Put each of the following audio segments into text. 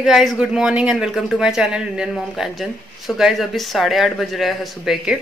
Hey guys good morning and welcome to my channel Indian mom Kanchan so guys अभी साढ़े आठ बज रहे हैं सुबह के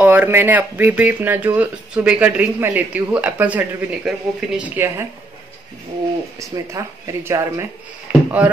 और मैंने अभी भी अपना जो सुबह का ड्रिंक मैं लेती हूँ एप्पल साइडर विनेगर वो फिनिश किया है। वो इसमें था, मेरी जार में। और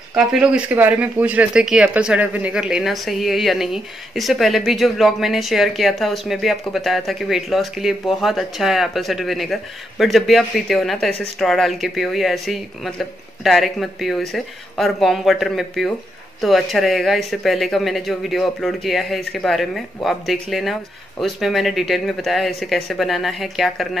काफ़ी लोग इसके बारे में पूछ रहे थे कि एप्पल साइडर विनेगर लेना सही है या नहीं। इससे पहले भी जो ब्लॉग मैंने शेयर किया था, उसमें भी आपको बताया था कि वेट लॉस के लिए बहुत अच्छा है एप्पल साइडर विनेगर बट जब भी आप पीते हो ना तो ऐसे स्ट्रॉ डाल के पियो या ऐसे ही मतलब डायरेक्ट मत पियो इसे, और बॉम वाटर में पियो। तो अच्छा रहेगा। इससे पहले का मैंने जो वीडियो अपलोड किया है इसके बारे में, वो आप देख लेना। उसमें मैंने डिटेल में बताया है इसे कैसे बनाना है, क्या करना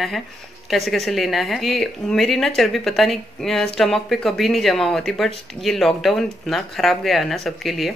है, कैसे कैसे लेना है। कि मेरी ना चर्बी पता नहीं स्टमक पे कभी नहीं जमा होती बट ये लॉकडाउन इतना खराब गया ना सबके लिए।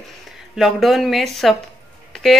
लॉकडाउन में सबके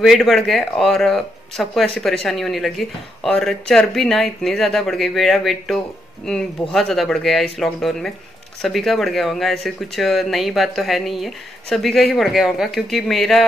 वेट बढ़ गए और सबको ऐसी परेशानी होने लगी और चर्बी ना इतनी ज़्यादा बढ़ गई। मेरा वेट तो बहुत ज़्यादा बढ़ गया इस लॉकडाउन में। सभी का बढ़ गया होगा, ऐसे कुछ नई बात तो है नहीं है। सभी का ही बढ़ गया होगा, क्योंकि मेरा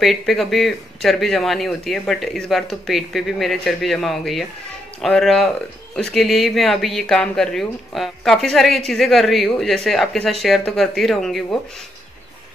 पेट पे कभी चर्बी जमा नहीं होती है बट इस बार तो पेट पे भी मेरे चर्बी जमा हो गई है। और उसके लिए ही मैं अभी ये काम कर रही हूँ। काफ़ी सारी ये चीज़ें कर रही हूँ, जैसे आपके साथ शेयर तो करती रहूँगी वो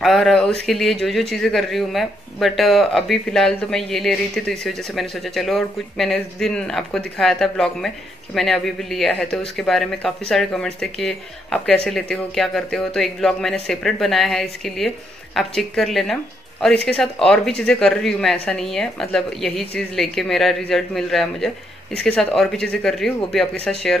और उसके लिए जो जो चीज़ें कर रही हूँ मैं बट अभी फ़िलहाल तो मैं ये ले रही थी तो इसी वजह से मैंने सोचा, चलो, और कुछ मैंने उस दिन आपको दिखाया था ब्लॉग में कि मैंने अभी भी लिया है तो उसके बारे में काफ़ी सारे कमेंट्स थे कि आप कैसे लेते हो, क्या करते हो तो एक ब्लॉग मैंने सेपरेट बनाया है इसके लिए। आप चेक कर लेना। और इसके साथ और भी चीज़ें कर रही हूँ मैं, ऐसा नहीं है मतलब यही चीज़ लेके मेरा रिज़ल्ट मिल रहा है मुझे। इसके साथ और भी चीज़ें कर रही हूँ, वो भी आपके साथ शेयर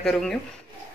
करूँगी।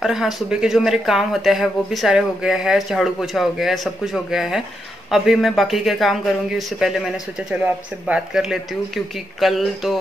और हाँ सुबह के जो मेरे काम होते हैं, वो भी सारे हो गया है, झाड़ू पोछा हो गया है, सब कुछ हो गया है। अभी मैं बाकी के काम करूँगी, उससे पहले मैंने सोचा, चलो आपसे बात कर लेती हूँ, क्योंकि कल तो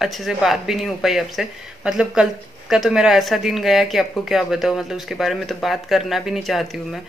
अच्छे से बात भी नहीं हो पाई आपसे। मतलब कल का तो मेरा ऐसा दिन गया कि आपको क्या बताऊँ मतलब उसके बारे में तो बात करना भी नहीं चाहती हूँ मैं।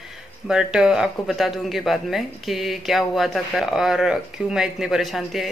बट आपको बता दूँगी बाद में कि क्या हुआ था कल और क्यों मैं इतनी परेशान थी।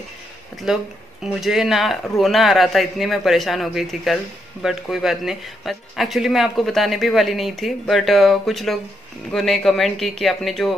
मतलब मुझे ना रोना आ रहा था इतनी मैं परेशान हो गई थी कल बट कोई बात नहीं। एक्चुअली मैं आपको बताने भी वाली नहीं थी बट uh, कुछ लोगों ने कमेंट की कि आपने जो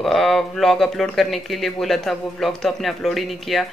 व्लॉग uh, अपलोड करने के लिए बोला था वो व्लॉग तो आपने अपलोड ही नहीं किया।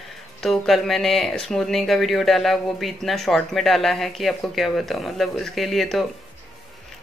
तो कल मैंने स्मूदनिंग का वीडियो डाला वो भी इतना शॉर्ट में डाला है कि आपको क्या बताऊँ? मतलब उसके लिए तो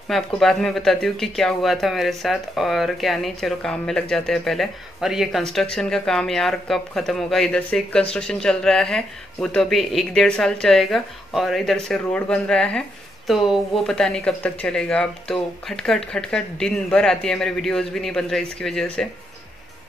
मैं आपको बाद में बताती हूँ कि क्या हुआ था मेरे साथ और क्या नहीं। चलो काम में लग जाते हैं पहले। और ये कंस्ट्रक्शन का काम यार कब ख़त्म होगा? इधर से एक कंस्ट्रक्शन चल रहा है वो तो अभी एक डेढ़ साल चलेगा और इधर से रोड बन रहा है तो वो पता नहीं कब तक चलेगा। अब तो खटखट खटखट दिन भर आती है मेरे वीडियोज़ भी नहीं बन रहे इसकी वजह से।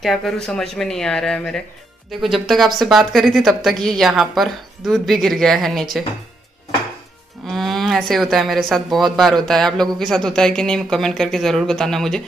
क्या करूँ समझ में नहीं आ रहा है मेरे। देखो जब तक आपसे बात करी थी तब तक ये यहाँ पर दूध भी गिर गया है नीचे। हम्म, ऐसे होता है, मेरे साथ बहुत बार होता है। आप लोगों के साथ होता है कि नहीं कमेंट करके ज़रूर बताना मुझे।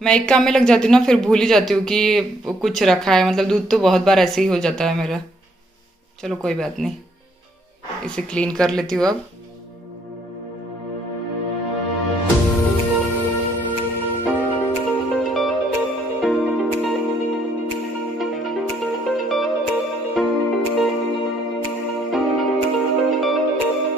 मैं एक काम में लग जाती हूँ ना, फिर भूल ही जाती हूँ कि कुछ रखा है। मतलब दूध तो बहुत बार ऐसे ही हो जाता है मेरा। चलो कोई बात नहीं, इसे क्लीन कर लेती हूँ अब।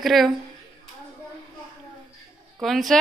देख रहे हो कौन सा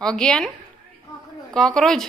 ऑगियन कॉकरोच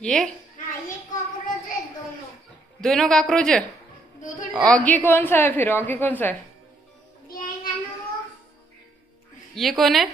ये दोनों कॉकरोच है ऑगी कौन सा है फिर ऑगी कौन सा है ये कौन है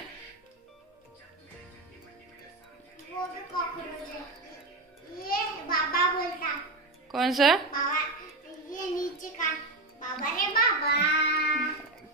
कौन सा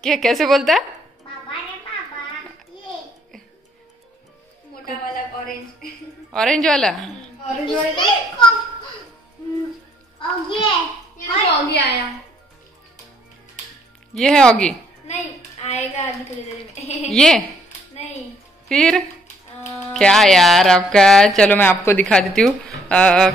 क्या कैसे बोलता है? बाबा रे बाबा ये। मोटा वाला ऑरेंज ऑरेंज वाला? ऑरेंज वाला। ये ऑगी आया। ये है ऑगी नहीं आएगा अभी थोड़ी देर में। ये? नहीं। फिर? आ... क्या यार आपका? चलो मैं आपको दिखा देती हूँ।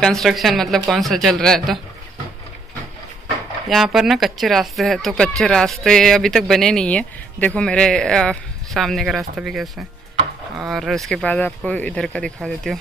कंस्ट्रक्शन मतलब कौन सा चल रहा है तो। यहाँ पर ना कच्चे रास्ते हैं तो कच्चे रास्ते अभी तक बने नहीं है। देखो मेरे आ, सामने का रास्ता भी कैसा है। और उसके बाद आपको इधर का दिखा देती हूँ।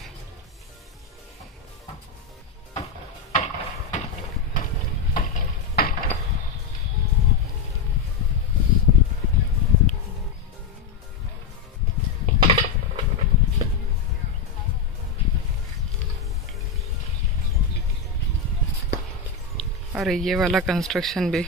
और ये वाला कंस्ट्रक्शन भी।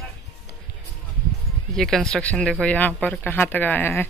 ये कंस्ट्रक्शन देखो यहाँ पर कहाँ तक आया है।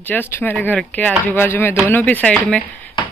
जस्ट मेरे घर के आजू बाजू में, दोनों भी साइड में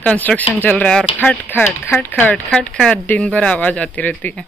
कंस्ट्रक्शन चल रहा है और खट खट खट खट खट खट दिन भर आवाज़ आती रहती है।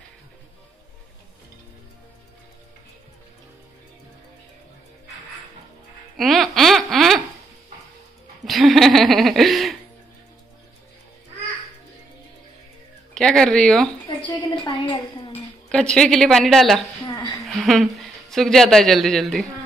कर रही हो? कछुए के लिए पानी डाला कछुए के लिए पानी डाला? हाँ। सूख जाता है जल्दी जल्दी प्लेट्स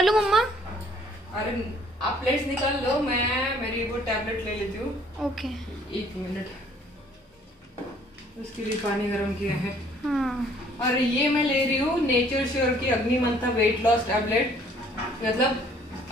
निकालू मम्मा। अरे आप प्लेट्स निकाल लो मैं मेरी वो टैबलेट ले लेती हूँ। ओके एक मिनट उसके लिए पानी गर्म किया है। हाँ। और ये मैं ले रही हूँ नेचर श्योर की अग्नि मंथा वेट लॉस टैबलेट मतलब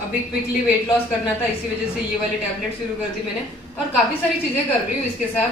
अभी क्विकली वेट लॉस करना था इसी वजह से ये वाली टैबलेट शुरू कर दी मैंने। और काफ़ी सारी चीज़ें कर रही हूँ इसके साथ।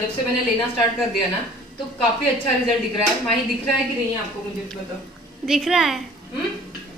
जब से मैंने लेना स्टार्ट कर दिया ना तो काफ़ी अच्छा रिज़ल्ट दिख रहा है। माही दिख रहा है कि नहीं आपको मुझे बताओ? दिख रहा है। हम्म?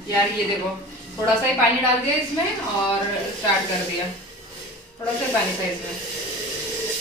यार ये देखो थोड़ा सा ही पानी डाल दिया इसमें और स्टार्ट कर दिया। थोड़ा सा पानी था इसमें।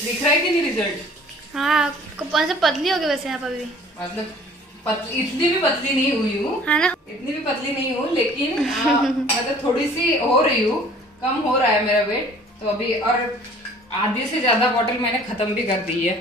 दिख रहा है कि नहीं रिज़ल्ट हाँ से पतली हो गई वैसे आप अभी मतलब पतली इतनी भी पतली नहीं हुई हूँ। है ना? इतनी भी पतली नहीं हूँ लेकिन मतलब थोड़ी सी हो रही हूँ। कम हो रहा है मेरा वेट तो अभी और आधे से ज़्यादा बॉटल मैंने खत्म भी कर दी है।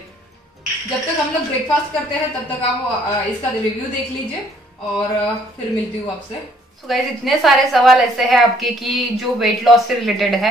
जब तक हम लोग ब्रेकफास्ट करते हैं तब तक आप इसका रिव्यू देख लीजिए। और फिर मिलती हूँ आपसे। सो गाइज़ इतने सारे सवाल ऐसे हैं आपके कि जो वेट लॉस से रिलेटेड है।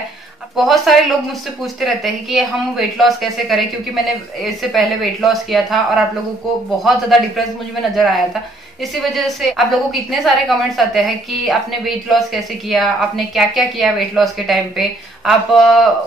बहुत सारे लोग मुझसे पूछते रहते हैं कि हम वेट लॉस कैसे करें, क्योंकि मैंने इससे पहले वेट लॉस किया था और आप लोगों को बहुत ज़्यादा डिफरेंस मुझमें नज़र आया था। इसी वजह से आप लोगों को इतने सारे कमेंट्स आते हैं कि आपने वेट लॉस कैसे किया, आपने क्या क्या किया वेट लॉस के टाइम पे? आप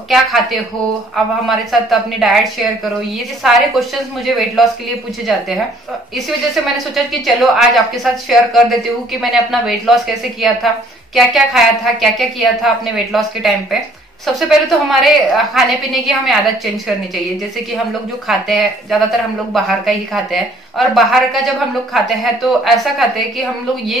क्या खाते हो? आप हमारे साथ अपनी डाइट शेयर करो। ये सारे क्वेश्चंस मुझे वेट लॉस के लिए पूछे जाते हैं। इसी वजह से मैंने सोचा कि चलो आज आपके साथ शेयर कर देती हूँ कि मैंने अपना वेट लॉस कैसे किया था क्या क्या खाया था क्या क्या किया था अपने वेट लॉस के टाइम पे। सबसे पहले तो हमारे खाने पीने की हमें आदत चेंज करनी चाहिए। जैसे कि हम लोग जो खाते हैं, ज़्यादातर हम लोग बाहर का ही खाते हैं। और बाहर का जब हम लोग खाते हैं तो ऐसा खाते हैं कि हम लोग ये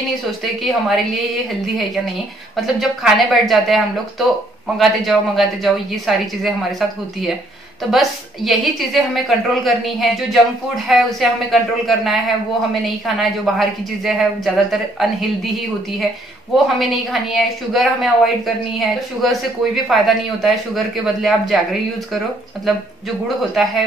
नहीं सोचते कि हमारे लिए ये हेल्दी है या नहीं। मतलब जब खाने बैठ जाते हैं हम लोग तो मंगाते जाओ मंगाते जाओ, ये सारी चीज़ें हमारे साथ होती है। तो बस यही चीज़ें हमें कंट्रोल करनी है। जो जंक फ़ूड है, उसे हमें कंट्रोल करना है, वो हमें नहीं खाना है। जो बाहर की चीज़ें है ज़्यादातर अनहेल्दी ही होती है। वो हमें नहीं खानी है। शुगर हमें अवॉइड करनी है। तो शुगर से कोई भी फ़ायदा नहीं होता है। शुगर के बदले आप जागरी यूज़ करो। मतलब जो गुड़ होता है,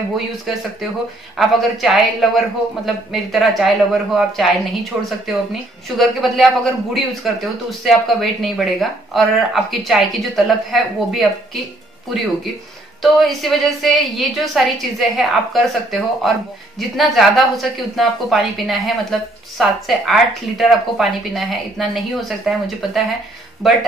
वो यूज़ कर सकते हो। आप अगर चाय लवर हो मतलब मेरी तरह चाय लवर हो, आप चाय नहीं छोड़ सकते हो अपनी। शुगर के बदले आप अगर गुड़ यूज़ करते हो तो उससे आपका वेट नहीं बढ़ेगा। और आपकी चाय की जो तलब है, वो भी आपकी पूरी होगी। तो इसी वजह से ये जो सारी चीज़ें हैं, आप कर सकते हो और जितना ज़्यादा हो सके उतना आपको पानी पीना है। मतलब सात से आठ लीटर आपको पानी पीना है। इतना नहीं हो सकता है, मुझे पता है। बट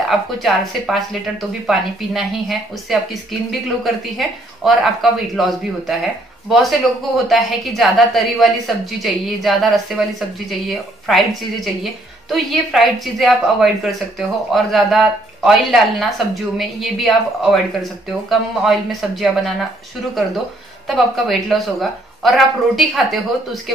आपको चार से पाँच लीटर तो भी पानी पीना ही है। उससे आपकी स्किन भी ग्लो करती है और आपका वेट लॉस भी होता है। बहुत से लोगों को होता है कि ज़्यादा तरी वाली सब्ज़ी चाहिए, ज़्यादा रस्से वाली सब्ज़ी चाहिए फ्राइड चीज़ें चाहिए। तो ये फ्राइड चीज़ें आप अवॉइड कर सकते हो और ज़्यादा ऑयल डालना सब्जियों में, ये भी आप अवॉइड कर सकते हो। कम ऑयल में सब्ज़ियाँ बनाना शुरू कर दो, तब आपका वेट लॉस होगा। और आप रोटी खाते हो तो उसके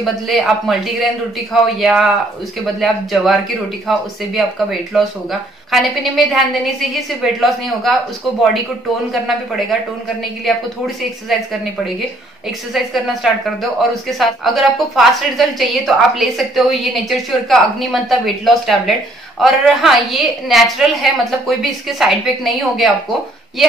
बदले आप मल्टीग्रेन रोटी खाओ या उसके बदले आप जवार की रोटी खाओ, उससे भी आपका वेट लॉस होगा। खाने पीने में ध्यान देने से ही सिर्फ़ वेट लॉस नहीं होगा, उसको बॉडी को टोन करना भी पड़ेगा। टोन करने के लिए आपको थोड़ी सी एक्सरसाइज करनी पड़ेगी। एक्सरसाइज करना स्टार्ट कर दो और उसके साथ अगर आपको फास्ट रिज़ल्ट चाहिए तो आप ले सकते हो ये नेचर श्योर का अग्निमंता वेट लॉस टैबलेट और हाँ ये नेचुरल है मतलब कोई भी इसके साइड इफ़ेक्ट नहीं होंगे आपको। ये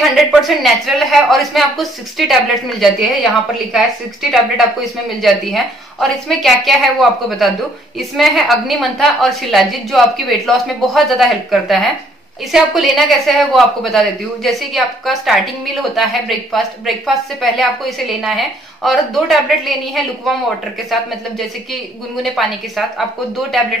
100% परसेंट नेचुरल है और इसमें आपको 60 टैबलेट मिल जाती है। यहाँ पर लिखा है 60 टैबलेट आपको इसमें मिल जाती है। और इसमें क्या क्या है वो आपको बता दू। इसमें है अग्निमंथा और शिलाजित, जो आपकी वेट लॉस में बहुत ज़्यादा हेल्प करता है। इसे आपको लेना कैसे है वो आपको बता देती हूँ। जैसे कि आपका स्टार्टिंग मील होता है ब्रेकफास्ट ब्रेकफास्ट से पहले आपको इसे लेना है और दो टैबलेट लेनी है लुकवाम वाटर के साथ मतलब जैसे कि गुनगुने पानी के साथ आपको दो टैबलेट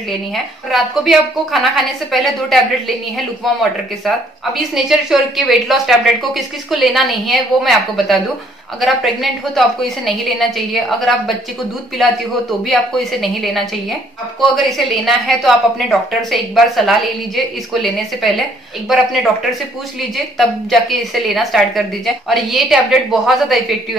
लेनी है। रात को भी आपको खाना खाने से पहले दो टैबलेट लेनी है लुकवाम वाटर के साथ। अब इस नेचर श्योर के वेट लॉस टैबलेट को किस किस को लेना नहीं है वो मैं आपको बता दू। अगर आप प्रेग्नेंट हो तो आपको इसे नहीं लेना चाहिए। अगर आप बच्चे को दूध पिलाती हो तो भी आपको इसे नहीं लेना चाहिए। आपको अगर इसे लेना है तो आप अपने डॉक्टर से एक बार सलाह ले लीजिए इसको लेने से पहले। एक बार अपने डॉक्टर से पूछ लीजिए, तब जाके इसे लेना स्टार्ट कर दीजिए। और ये टेबलेट बहुत ज़्यादा इफ़ेक्टिव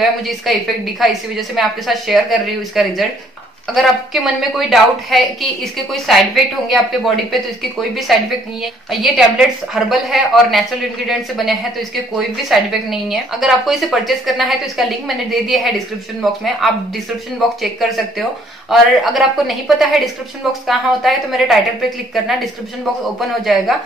है, मुझे इसका इफ़ेक्ट दिखा, इसी वजह से मैं आपके साथ शेयर कर रही हूँ इसका रिज़ल्ट अगर आपके मन में कोई डाउट है कि इसके कोई साइड इफ़ेक्ट होंगे आपके बॉडी पे तो इसके कोई भी साइड इफ़ेक्ट नहीं है। ये टैबलेट्स हर्बल है और नेचुरल इंग्रेडिएंट से बने हैं तो इसके कोई भी साइड इफ़ेक्ट नहीं है। अगर आपको इसे परचेस करना है तो इसका लिंक मैंने दे दिया है डिस्क्रिप्शन बॉक्स में। आप डिस्क्रिप्शन बॉक्स चेक कर सकते हो। और अगर आपको नहीं पता है डिस्क्रिप्शन बॉक्स कहाँ होता है तो मेरे टाइटल पे क्लिक करना। डिस्क्रिप्शन बॉक्स ओपन हो जाएगा।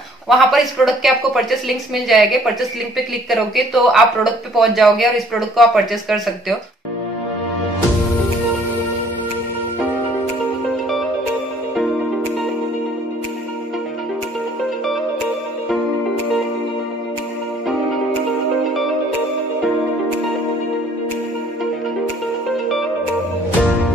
वहाँ पर इस प्रोडक्ट के आपको परचेस लिंक्स मिल जाएँगे। परचेस लिंक पे क्लिक करोगे तो आप प्रोडक्ट पे पहुँच जाओगे और इस प्रोडक्ट को आप परचेस कर सकते हो।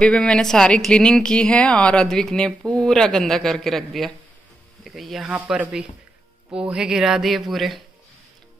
अभी भी मैंने सारी क्लीनिंग की है और अद्विक ने पूरा गंदा करके रख दिया। देखो यहाँ पर भी पोहे गिरा दिए पूरे।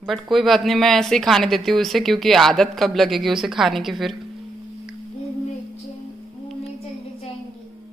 बट कोई बात नहीं मैं ऐसे ही खाने देती हूँ उसे क्योंकि आदत कब लगेगी उसे खाने की फिर?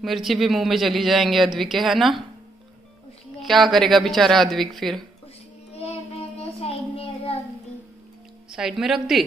मिर्ची भी मुँह में चली जाएँगे अद्विक के है ना? क्या करेगा बेचारा अद्विक फिर? साइड में रख दी?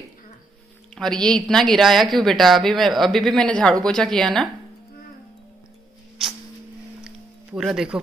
और ये इतना गिराया क्यों बेटा? अभी मैं अभी भी मैंने झाड़ू पोछा किया ना। पूरा देखो।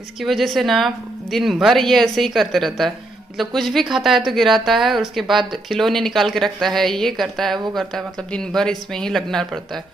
इसकी वजह से ना दिन भर ये ऐसे ही करते रहता है। मतलब कुछ भी खाता है तो गिराता है और उसके बाद खिलौने निकाल के रखता है ये करता है वो करता है मतलब दिन भर इसमें ही लगना पड़ता है।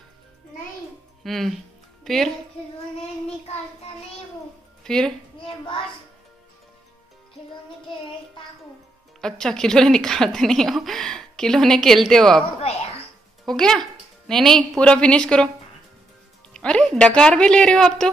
नहीं। हम्म फिर? खिलौने निकालता नहीं हूँ। फिर? मैं बस खिलौने खेलता हूँ। अच्छा खिलौने निकालते नहीं हो? खिलौने खेलते हो आप? हो गया। हो गया? नहीं नहीं पूरा फिनिश करो। अरे डकार भी ले रहे हो आप तो।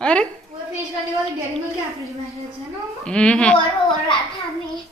अरे। वो फिनिश करने वाले डेयरी मिल्क के फ्रिज में है ना हम्म और हो रहा था मैं।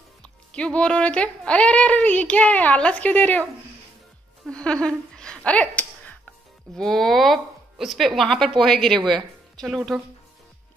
क्यों बोर हो रहे थे? अरे अरे अरे अरे, ये क्या है? आलस क्यों दे रहे हो? अरे वो उस पे वहाँ पर पोहे गिरे हुए हैं। चलो उठो।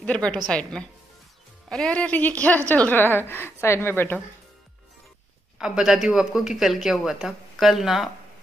इधर बैठो साइड में। अरे अरे अरे, ये क्या चल रहा है? साइड में बैठो। अब बताती हूँ आपको कि कल क्या हुआ था। कल ना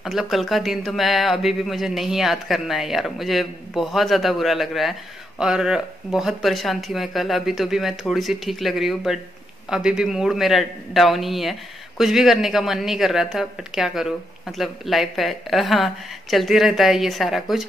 मतलब कल का दिन तो मैं, अभी भी मुझे नहीं याद करना है यार। मुझे बहुत ज़्यादा बुरा लग रहा है और बहुत परेशान थी मैं कल। अभी तो भी मैं थोड़ी सी ठीक लग रही हूँ बट अभी भी मूड मेरा डाउन ही है। कुछ भी करने का मन नहीं कर रहा था बट क्या करूँ? मतलब लाइफ है हाँ चलती रहता है ये सारा कुछ।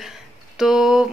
तो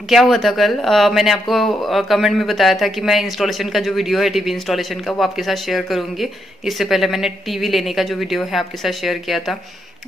क्या हुआ था कल? अ, मैंने आपको कमेंट में बताया था कि मैं इंस्टॉलेशन का जो वीडियो है टीवी इंस्टॉलेशन का वो आपके साथ शेयर करूँगी। इससे पहले मैंने टीवी लेने का जो वीडियो है आपके साथ शेयर किया था।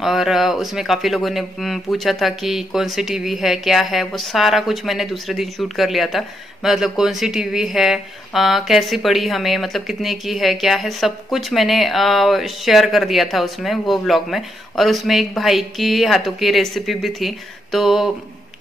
और उसमें काफ़ी लोगों ने पूछा था कि कौन सी टीवी है क्या है? वो सारा कुछ मैंने दूसरे दिन शूट कर लिया था। मतलब कौन सी टीवी है अ, कैसी पड़ी हमें मतलब कितने की है क्या है? सब कुछ मैंने शेयर कर दिया था उसमें वो व्लॉग में। और उसमें एक भाई की हाथों की रेसिपी भी थी। तो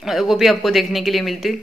वो भी आपको देखने के लिए मिलती।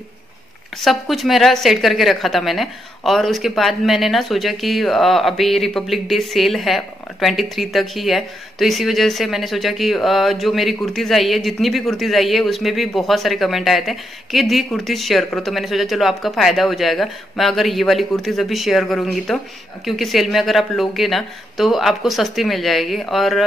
सब कुछ मेरा सेट करके रखा था मैंने और उसके बाद मैंने ना सोचा कि अभी रिपब्लिक डे सेल है ट्वेंटी थ्री तक ही है। तो इसी वजह से मैंने सोचा कि जो मेरी कुर्तीज आई है, जितनी भी कुर्तीज आई है, उसमें भी बहुत सारे कमेंट आए थे कि दी कुर्तीज शेयर करो। तो मैंने सोचा, चलो आपका फ़ायदा हो जाएगा, मैं अगर ये वाली कुर्तीज अभी शेयर करूँगी तो। क्योंकि सेल में अगर आप लोगे ना तो आपको सस्ती मिल जाएगी और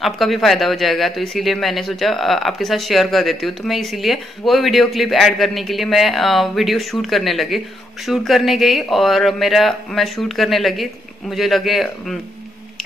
आपका भी फ़ायदा हो जाएगा। तो इसीलिए मैंने सोचा आपके साथ शेयर कर देती हूँ। तो मैं इसीलिए वो वीडियो क्लिप ऐड करने के लिए मैं वीडियो शूट करने लगी। शूट करने गई और मेरा, मैं शूट करने लगी। मुझे लगे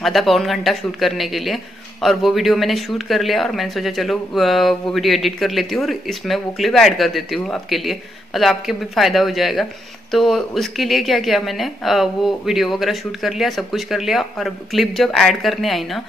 आधा पौन घंटा शूट करने के लिए और वो वीडियो मैंने शूट कर लिया और मैंने सोचा, चलो वो वीडियो एडिट कर लेती हूँ और इसमें वो क्लिप ऐड कर देती हूँ आपके लिए। मतलब आपके भी फ़ायदा हो जाएगा। तो उसके लिए क्या किया मैंने वो वीडियो वगैरह शूट कर लिया, सब कुछ कर लिया और क्लिप जब ऐड करने आई ना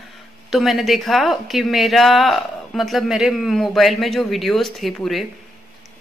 तो मैंने देखा कि मेरा मतलब मेरे मोबाइल में जो वीडियोस थे पूरे,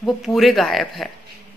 वो पूरे गायब है।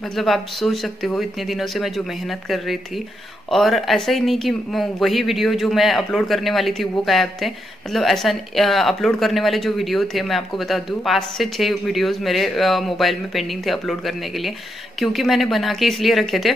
मतलब आप सोच सकते हो, इतने दिनों से मैं जो मेहनत कर रही थी, और ऐसा ही नहीं कि वही वीडियो जो मैं अपलोड करने वाली थी, वो गायब थे। मतलब ऐसा अपलोड करने वाले जो वीडियो थे, मैं आपको बता दूँ, पाँच से छः वीडियोस मेरे मोबाइल में पेंडिंग थे अपलोड करने के लिए, क्योंकि मैंने बना के इसलिए रखे थे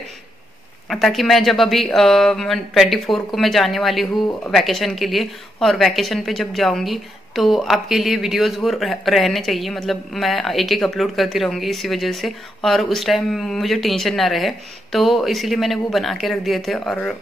ताकि मैं जब अभी ट्वेंटी फोर को मैं जाने वाली हूँ वैकेशन के लिए, और वैकेशन पे जब जाऊँगी तो आपके लिए वीडियोस वो रहने चाहिए मतलब मैं एक एक अपलोड करती रहूँगी इसी वजह से, और उस टाइम मुझे टेंशन ना रहे। तो इसीलिए मैंने वो बना के रख दिए थे, और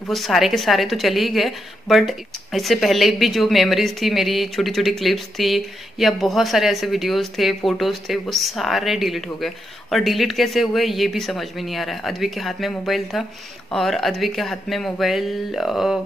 वो सारे के सारे तो चले ही गए, बट इससे पहले भी जो मेमोरीज थी, मेरी छोटी छोटी क्लिप्स थी, या बहुत सारे ऐसे वीडियोस थे फ़ोटोज़ थे, वो सारे डिलीट हो गए। और डिलीट कैसे हुए ये भी समझ में नहीं आ रहा है। अद्विक के हाथ में मोबाइल था और अद्विक के हाथ में मोबाइल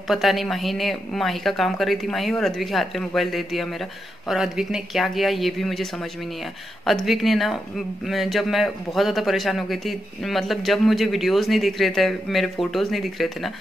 पता नहीं माही ने माही का काम कर रही थी माही और अद्विक के हाथ में मोबाइल दे दिया मेरा और अद्विक ने क्या किया ये भी मुझे समझ में नहीं आया। अद्विक ने ना जब मैं बहुत ज़्यादा परेशान हो गई थी मतलब जब मुझे वीडियोज़ नहीं दिख रहे थे मेरे फ़ोटोज़ नहीं दिख रहे थे ना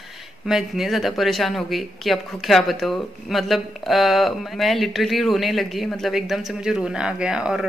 मैं इतनी ज़्यादा परेशान हो गई कि आपको क्या बताओ मतलब आ, मैं लिटरली रोने लगी मतलब एकदम से मुझे रोना आ गया और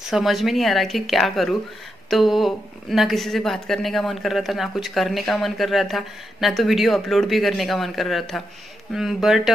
समझ में नहीं आ रहा कि क्या करूँ। तो ना किसी से बात करने का मन कर रहा था, ना कुछ करने का मन कर रहा था, ना तो वीडियो अपलोड भी करने का मन कर रहा था। बट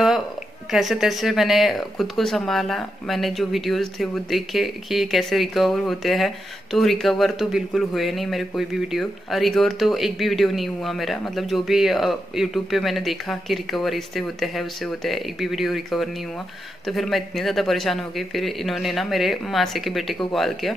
कैसे तैसे मैंने खुद को संभाला, मैंने जो वीडियोस थे वो देखे कि कैसे रिकवर होते हैं। तो रिकवर तो बिल्कुल हुए नहीं मेरे कोई भी वीडियो रिकवर तो एक भी वीडियो नहीं हुआ मेरा। मतलब जो भी यूट्यूब पे मैंने देखा कि रिकवर इससे होते हैं, उससे होते हैं, एक भी वीडियो रिकवर नहीं हुआ। तो फिर मैं इतनी ज़्यादा परेशान हो गई। फिर इन्होंने ना मेरे मासे के बेटे को कॉल किया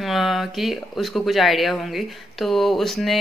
कि उसको कुछ आइडिया होंगी। तो उसने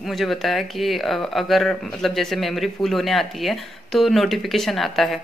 मुझे बताया कि अगर मतलब जैसे मेमोरी फुल होने आती है तो नोटिफिकेशन आता है।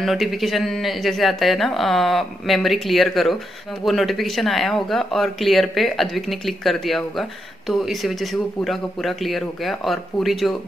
नोटिफिकेशन जैसे आता है ना मेमोरी क्लियर करो, वो नोटिफिकेशन आया होगा और क्लियर पे अद्विक ने क्लिक कर दिया होगा तो इसी वजह से वो पूरा का पूरा क्लियर हो गया और पूरी जो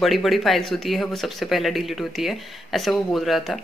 बड़ी बड़ी फाइल्स होती है, वो सबसे पहले डिलीट होती है, ऐसा वो बोल रहा था।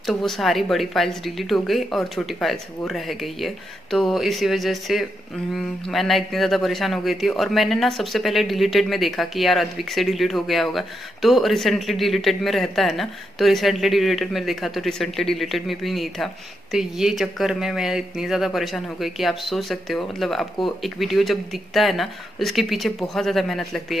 तो वो सारी बड़ी फाइल्स डिलीट हो गई और छोटी फाइल्स वो रह गई है। तो इसी वजह से हम्म, मैं ना इतनी ज़्यादा परेशान हो गई थी और मैंने ना सबसे पहले डिलीटेड में देखा कि यार अद्विक से डिलीट हो गया होगा। तो रिसेंटली डिलीटेड में रहता है ना तो रिसेंटली डिलीटेड में देखा तो रिसेंटली डिलीटेड में भी नहीं था। तो ये चक्कर में मैं इतनी ज़्यादा परेशान हो गई कि आप सोच सकते हो मतलब आपको एक वीडियो जब दिखता है ना उसके पीछे बहुत ज़्यादा मेहनत लगती है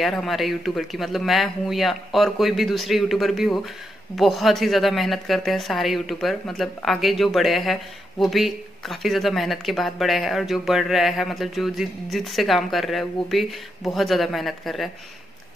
यार हमारे यूट्यूबर की। मतलब मैं हूँ या और कोई भी दूसरे यूट्यूबर भी हो बहुत ही ज़्यादा मेहनत करते हैं सारे यूट्यूबर मतलब आगे जो बड़े हैं, वो भी काफ़ी ज़्यादा मेहनत के बाद बड़े हैं और जो बढ़ रहे हैं मतलब जो जिद से काम कर रहे हैं, वो भी बहुत ज़्यादा मेहनत कर रहे हैं।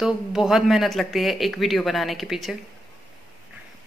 तो बहुत मेहनत लगती है एक वीडियो बनाने के पीछे।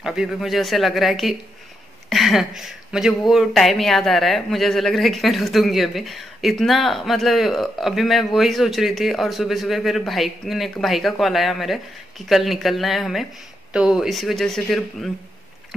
अभी भी मुझे ऐसे लग रहा है कि मुझे वो टाइम याद आ रहा है, मुझे ऐसा लग रहा है कि मैं रो दूँगी अभी। इतना मतलब अभी मैं वही सोच रही थी और सुबह सुबह फिर भाई ने, भाई का कॉल आया मेरे कि कल निकलना है हमें। तो इसी वजह से फिर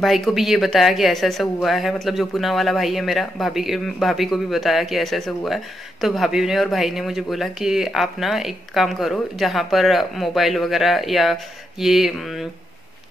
भाई को भी ये बताया कि ऐसा ऐसा हुआ है। मतलब जो पुना वाला भाई है मेरा, भाभी भाभी को भी बताया कि ऐसा ऐसा हुआ है। तो भाभी ने और भाई ने मुझे बोला कि आप ना एक काम करो, जहाँ पर मोबाइल वगैरह या ये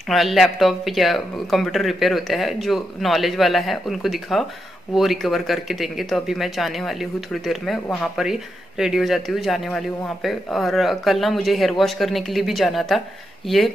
लैपटॉप या कंप्यूटर रिपेयर होते हैं, जो नॉलेज वाला है, उनको दिखाओ, वो रिकवर करके देंगे। तो अभी मैं जाने वाली हूँ थोड़ी देर में, वहाँ पर ही रेडी हो जाती हूँ, जाने वाली हूँ वहाँ पे। और कल ना मुझे हेयर वॉश करने के लिए भी जाना था, ये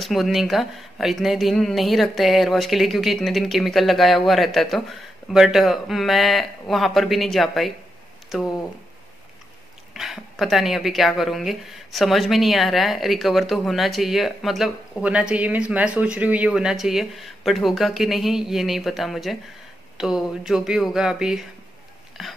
स्मूदनिंग का। इतने दिन नहीं रखते हैं हेयर वॉश के लिए, क्योंकि इतने दिन केमिकल लगाया हुआ रहता है तो। बट मैं वहाँ पर भी नहीं जा पाई तो पता नहीं अभी क्या करूँगी। समझ में नहीं आ रहा है। रिकवर तो होना चाहिए। मतलब होना चाहिए मीन्स मैं सोच रही हूँ ये होना चाहिए। बट होगा कि नहीं, ये नहीं पता मुझे। तो जो भी होगा अभी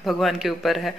भगवान के ऊपर है।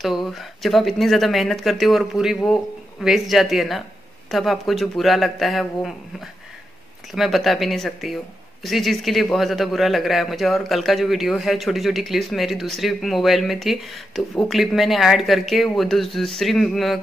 तो जब आप इतनी ज़्यादा मेहनत करते हो और पूरी वो वेस्ट जाती है ना, तब आपको जो बुरा लगता है वो मतलब मैं बता भी नहीं सकती हूँ। उसी चीज़ के लिए बहुत ज़्यादा बुरा लग रहा है मुझे। और कल का जो वीडियो है छोटी छोटी क्लिप्स मेरी दूसरी मोबाइल में थी तो वो क्लिप मैंने ऐड करके, वो दूसरी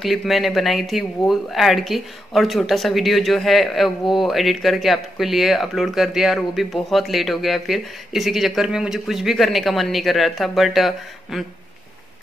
क्लिप मैंने बनाई थी, वो ऐड की और छोटा सा वीडियो जो है वो एडिट करके आपके लिए अपलोड कर दिया और वो भी बहुत लेट हो गया। फिर इसी के चक्कर में मुझे कुछ भी करने का मन नहीं कर रहा था बट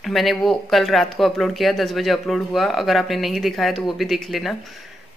मैंने वो कल रात को अपलोड किया, दस बजे अपलोड हुआ। अगर आपने नहीं दिखाया तो वो भी देख लेना।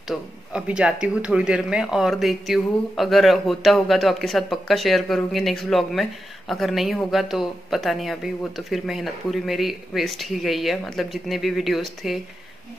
तो अभी जाती हूँ थोड़ी देर में और देखती हूँ। अगर होता होगा तो आपके साथ पक्का शेयर करूँगी नेक्स्ट व्लॉग में। अगर नहीं होगा तो पता नहीं अभी, वो तो फिर मेहनत पूरी मेरी वेस्ट ही गई है। मतलब जितने भी वीडियोस थे,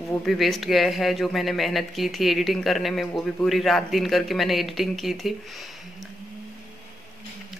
वो भी वेस्ट गए हैं। जो मैंने मेहनत की थी एडिटिंग करने में, वो भी पूरी रात दिन करके मैंने एडिटिंग की थी।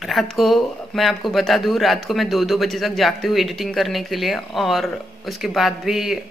रात को मैं आपको बता दूँ, रात को मैं दो दो बजे तक जागती हूँ एडिटिंग करने के लिए। और उसके बाद भी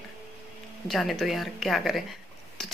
जाने दो यार, क्या करें। तो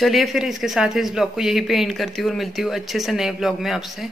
चलिए फिर इसके साथ ही इस ब्लॉग को यहीं पे एंड करती हूँ और मिलती हूँ अच्छे से नए ब्लॉग में आपसे।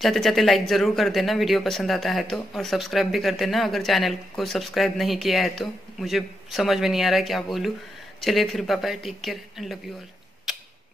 जाते जाते लाइक ज़रूर कर देना वीडियो पसंद आता है तो और सब्सक्राइब भी कर देना। अगर चैनल को सब्सक्राइब नहीं किया है तो मुझे समझ में नहीं आ रहा है क्या बोलूँ। चलिए फिर bye take care and love you all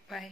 bye